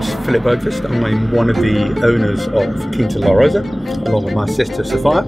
Bergqvist. I'm one of the owners of Quinta La Rosa, along with my sister Sophia.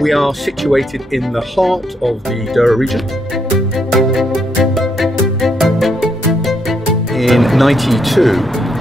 We are situated in the heart of the Douro region. In 92,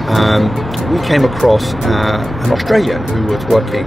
um, we came across uh, an Australian who was working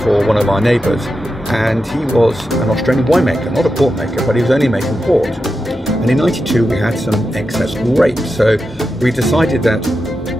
for one of our neighbours and he was an Australian winemaker, not a port maker, but he was only making port. And in 92 we had some excess grapes, so we decided that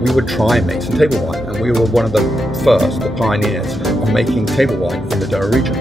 we would try and make some table wine. And we were one of the first, the pioneers, of making table wine in the Douro region.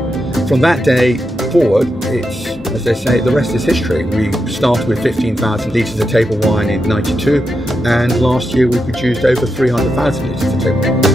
From that day forward, it's, as they say, the rest is history. We started with 15,000 litres of table wine in 92, and last year we produced over 300,000 litres of table wine.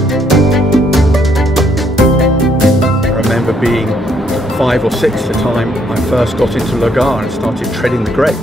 I remember being five or six the time I first got into Lagar and started treading the grapes.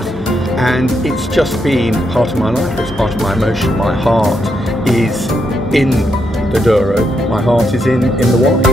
And it's just been part of my life it's part of my emotion. My heart is in the Douro. My heart is in in the wine.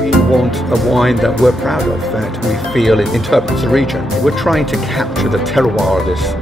We want a wine that we're proud of that we feel it interprets the region. We're trying to capture the terroir of this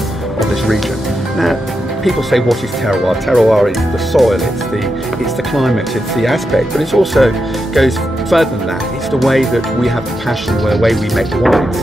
of this region. Now people say what is terroir? Terroir is the soil it's the it's the climate it's the aspect but it also goes further than that. It's the way that we have the passion the way we make the wines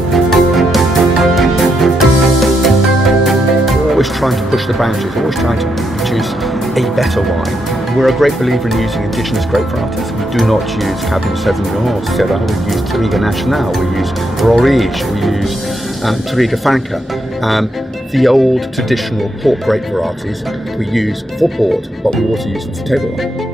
we're always trying to push the boundaries always trying to produce a better wine. We're a great believer in using indigenous grape varieties we do not use cabernet sauvignon or syrah. We use touriga nacional. We use roriz we use um, touriga franca um, the old traditional port grape varieties we use for port, but we also use them for table wine.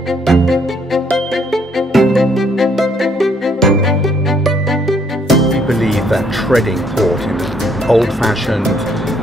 We believe that treading port in old-fashioned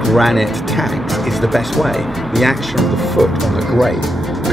granite tanks is the best way. The action of the foot on the grape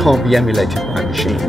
can't be emulated by a machine.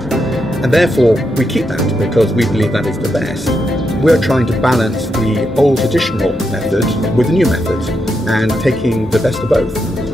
And therefore, we keep that because we believe that is the best. We're trying to balance the old traditional method with the new method and taking the best of both.